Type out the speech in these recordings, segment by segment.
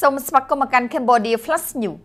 សូមស្វាគមន៍មកកាន់ Cambodia Flash News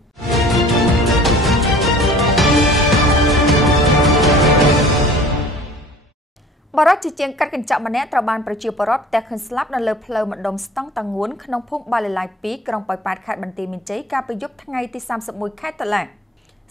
បរិយាជាងកាត់កញ្ចក់ម្នាក់ត្រូវបានប្រជាពលរដ្ឋផ្ទះឃើញស្លាប់នៅលើផ្លូវម្ដុំស្តង់តាងួនក្នុងភូមិបាលីឡៃ2ក្រុងប៉ោយប៉ែតខេត្តបន្ទាយមានជ័យកាលពីយប់ថ្ងៃទី31ខែតុលា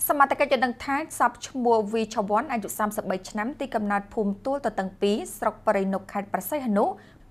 សមត្ថកិច្ចបានដឹងថាសពឈ្មោះវីឆវ័នអាយុ33ឆ្នាំទីកំណើតភូមិទួលតតឹង2ស្រុកបរិណុកខេត្តប្រស័យហនុ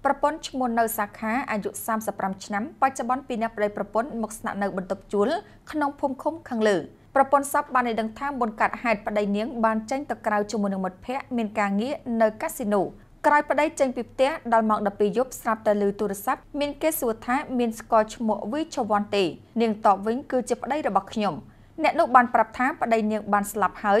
ប្រពន្ធឈ្មោះនៅសាខាអាយុ35ឆ្នាំបច្ចុប្បន្នពីអ្នកប្តីប្រពន្ធមកស្នាក់នៅបន្ទប់ជួលក្នុងភូមិឃុំខាងលើប្រពន្ធសពបានឲ្យដឹងថាមុនកាត់ហេតុប្តីនាងបានចេញទៅក្រៅជាមួយនឹងមិត្តភ័ក្តិមានការងារនៅកាស៊ីណូក្រោយប្តីចេញពីផ្ទះដល់ម៉ោង12យប់ស្រាប់តែឮទូរស័ព្ទមានគេសួរថាមានស្គាល់ឈ្មោះវីឆវ័នទេនាងតបវិញគឺជាប្តីរបស់ខ្ញុំអ្នកនោះបានប្រាប់ថាប្តីនាងបានស្លាប់ហើយ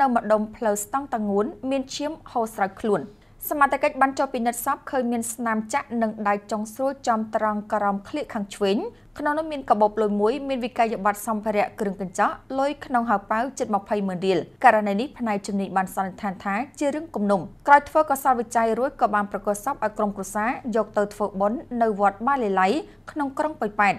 នៅម្ដុំផ្លូវស្តង់តាងួនមានឈាមហូរស្រោចខ្លួន។ សមត្ថកិច្ចបានចុះពិនិត្យសពឃើញមានស្នាមចាក់និងដៃចុងស្រួចចំត្រង់ក្រោមក្លៀកខាងឆ្វេងក្នុងនោះមានកាបូបលុយមួយមានវិក័យប័ត្រសម្ភារៈគ្រឿងកញ្ចក់លុយក្នុងហៅប៉ៅជិត20ម៉ឺនរៀលករណីនេះផ្នែកជំនាញបានសន្និដ្ឋានថាជារឿងគំនុំក្រោយធ្វើកសលវិច័យរួចក៏បានប្រកាសសពឲ្យក្រុមគ្រួសារយកទៅធ្វើបុណ្យនៅវត្តបាលីឡៃក្នុងក្រុងប៉ោយប៉ែត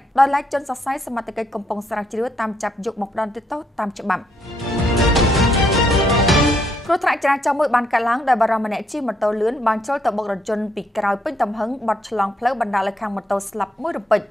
ដោយឡែកជនសរសៃសមត្ថកិច្ចកំពុងស្រាវជ្រាវតាមចាប់យកមកផ្ដន្ទាទោសតាមច្បាប់ គ្រោះថ្នាក់ចរាចរណ៍មួយបានកើតឡើងដោយបារម្ភម្នាក់ជិះម៉ូតូលឿនបានចូលទៅបុករថយន្តពីក្រោយពេញទំហឹងបត់ឆ្លងផ្លូវបណ្ដាលឲ្យខាងម៉ូតូស្លាប់មួយរំពេច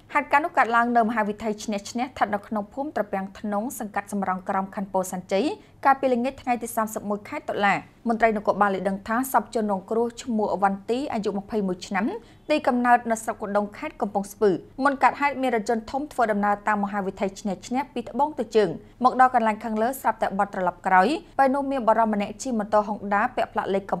ហេតុការណ៍នោះកើតឡើងនៅមហាវិថីឈ្នះឈ្នះស្ថិតនៅក្នុងភូមិត្រពាំងធ្នងសង្កាត់សំរងក្រមខណ្ឌពោធិ៍សែនជ័យកាលពីល្ងាចថ្ងៃទី31ខែតុលាមន្ត្រីនគរបាលបានដឹងថាសពជនរងគ្រោះឈ្មោះអវន្ទីអាយុ21ឆ្នាំទីកំណើតនៅស្រុកកណ្ដុងខេត្តកំពង់ស្ពឺមុនកាត់ហេតុមានរថយន្តធំធ្វើដំណើរតាមមហាវិថីឈ្នះឈ្នះពីត្បូងទៅជើងមកដល់កន្លែងខាងលើស្រាប់តែបត់ត្រឡប់ក្រោយពេលនោះមានបរិមម្នាក់ជិះម៉ូតូ Honda ពាក់ផ្លាកលេខកំ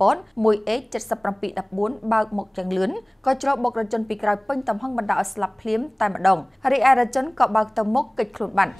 ពត 1H7714 បើកមកយ៉ាងលឿនក៏ជ្រោបបុករថយន្តពីក្រោយពេញទំហឹងបណ្ដាលឲ្យស្លាប់ភ្លាមតែម្ដងរីឯរថយន្តក៏បើកទៅមុខកិច្ចខ្លួនបាត់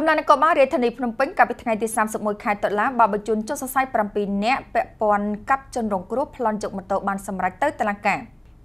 កំណើននគរបាលរាជធានីភ្នំពេញកាលពីថ្ងៃទី31ខែតុលាបានបញ្ជូនចុះសរសៃ7នាក់ពាក់ព័ន្ធកັບជនរងគ្រោះប្លន់យកម៉ូតូបានសម្រេចទៅតុលាការ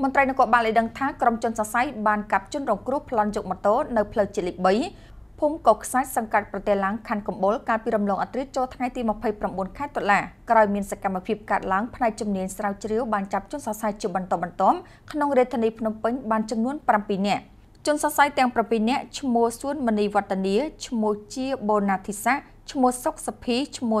មន្ត្រីនគរបាលបានដឹងថាក្រុមជនសរសៃបានកាប់ជនរងគ្រោះប្លន់យកម៉ូតូនៅផ្លូវជាតិលេខ3ភូមិកោកខ្សាច់សង្កាត់ប្រទេសឡាំងខណ្ឌកំពូលកាលពីរំលងអត្រាចូលថ្ងៃទី29ខែតុលាក្រោយមានសកម្មភាពកាត់ឡើងផ្នែកជំនាញស្រាវជ្រាវបានចាប់ជនសរសៃជាបន្តបន្ទាប់ក្នុងរាជធានីភ្នំពេញបានចំនួន7នាក់ ជនសរសៃទាំង7នាក់ឈ្មោះសួនមនីវឌ្ឍនាឈ្មោះជាបូណាធីសាឈ្មោះសុកសភីឈ្មោះ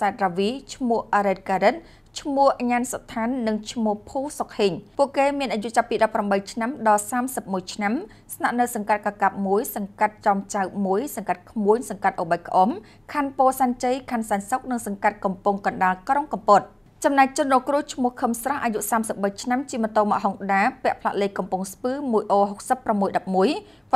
សែតរាវីឈ្មោះអរ៉េតការ៉ិតឈ្មោះញ៉ានសឋាននិងឈ្មោះភូសុកហេងពួកគេមានអាយុចាប់ពី18ឆ្នាំដល់31ឆ្នាំស្នាក់នៅសង្កាត់កកាប់1សង្កាត់ចំចៅ1សង្កាត់ក្មួយសង្កាត់អូបៃក្អមខណ្ឌពោធិ៍សែនជ័យខណ្ឌសែនសុខនិងសង្កាត់កំពង់កណ្ដាលក្រុងកំពត ចំណែកជនរងគ្រោះឈ្មោះខឹមស្រស់អាយុ33ឆ្នាំជិះម៉ូតូម៉ាកហុងដាពាក់ផ្លាកលេខកំពង់ស្ពឺ 1O6611 វ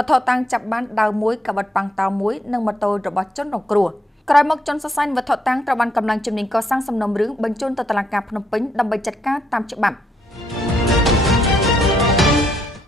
ត្ថុតាំងចាប់បានដាវមួយកាបិតប៉ាំងតោមួយនិងម៉ូតូរបស់ជនរងគ្រោះក្រោយមកជនសរសៃវត្ថុតាំងត្រូវបានកម្លាំងជំនាញកសាងសំណុំរឿងបញ្ជូនទៅតុលាការភ្នំពេញដើម្បីចាត់ការតាមច្បាប់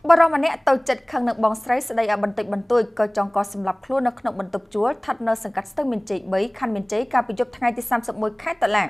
បរមម្នាក់ទៅចិត្តខឹងនឹងបងស្រីស្ដីឲ្យបន្តិចបន្តួចក៏ចង់កសម្លាប់ខ្លួននៅក្នុងបន្ទប់ជួលស្ថិតនៅសង្កាត់ស្ទឹងមានជ័យ3ខណ្ឌមានជ័យកាលពីយប់ថ្ងៃទី31ខែតុលា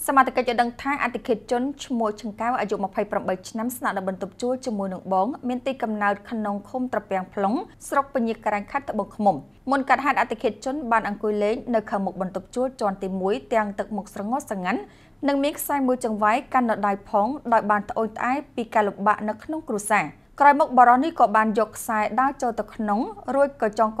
សមត្ថកិច្ចបានដឹងថាអតិថិជនឈ្មោះឆង្កៅអាយុ28ឆ្នាំស្នាក់នៅបន្ទប់ជួលជាមួយនឹងបងមានទីកំណើតក្នុងឃុំត្រពាំង plong ស្រុកពញាក្រាញ់ខេត្តត្បូងឃ្មុំមុនកាត់ហេតុអតិថិជនបានអង្គុយលេងនៅខាងមុខបន្ទប់ជួលជាន់ទី1ទាំងទឹកមុខស្រងត់សងាន់និងមានខ្សែមួយចង្វាយកាន់នៅដៃផងដោយបានត្អូញត្អែពីការលំបាកនៅក្នុងគ្រួសារ។ ក្រោយមកបរិសនេះក៏បានយកខ្សែដើរចូលទៅក្នុងរួចក៏ចងក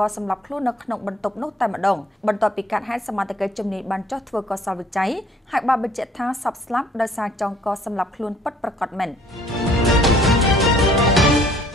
សម្លាប់ខ្លួននៅក្នុងបន្ទប់នោះតែម្ដងបន្ទាប់ពីកាត់ហេតុសមត្ថកិច្ចជំនាញបានចោះធ្វើកសលវិច័យហើយបានបញ្ជាក់ថាសពស្លាប់ដោយសារចងកសម្លាប់ខ្លួនពិតប្រាកដមែន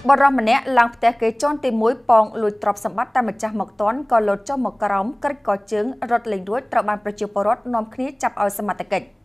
បរិសម្នាក់ឡើងផ្ទះគេជន់ទី1ប៉ងលួចទ្រព្យសម្បត្តិតែម្ចាស់មកតន់ក៏លោតចុះមកក្រោមក្រិចកជើងរត់លេងរួចត្រូវបានប្រជាពលរដ្ឋនាំគ្នាចាប់ឲ្យសមត្ថកិច្ច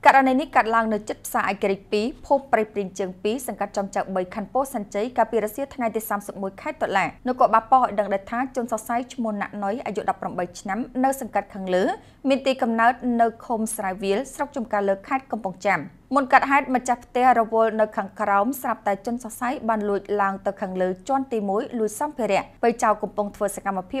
ករណីនេះកាត់ឡើងនៅចិត្តផ្សារឯករាជ្យ2ភូមិព្រៃព្រីងជើង2សង្កាត់ចំចៅ3ខណ្ឌពោធិ៍សែនជ័យកាលពីរសៀលថ្ងៃទី31ខែតុលានគរបាលប៉ោះឲ្យដឹងដែរថាជនសរសៃឈ្មោះណាក់ណុយអាយុ18ឆ្នាំនៅសង្កាត់ខាងលើមានទីកំណើតនៅឃុំស្រែវាលស្រុកចំការលើខេត្តកំពង់ចាម។ មុនកាត់ហេតុម្ចាស់ផ្ទះរវល់នៅខាងក្រោមស្រាប់តែជនសរសៃបានលួចឡើងទៅខាងលើជាន់ទី1លួចសម្ភារៈពេលចៅកំពុងធ្វើសកម្មភាព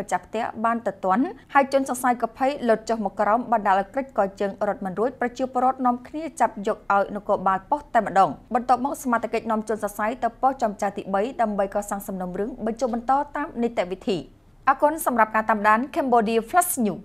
ម្ចាស់ផ្ទះបានទៅទាន់ហើយជនសរសៃក៏ភ័យលុតចុះមកក្រោមបណ្ដាលឲ្យក្រិចក៏ជើងរត់មិនរួចប្រជាពលរដ្ឋនាំគ្នាចាប់យកឲ្យនគរបាលប៉ុស្តិ៍តែម្ដងបន្ទាប់មកសមាជិកនាំជនសរសៃទៅប៉ុស្តិ៍ចំចៅទី3ដើម្បីកសាងសំណុំរឿងបញ្ចុះបន្តតាមនីតិវិធីអរគុណសម្រាប់ការតាមដាន Cambodia Flash News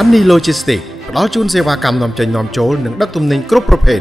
សាន់នី Logistics ផ្ដល់ជូនសេវាកម្មនាំចេញនាំចូលនិងដឹកទំនិញគ្រប់ប្រភេទ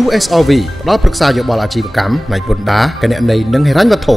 USRV ផ្ដល់ប្រឹក្សាយោបល់អាជីវកម្មផ្នែកពន្ធដារគណនេយ្យនិងហិរញ្ញវត្ថុ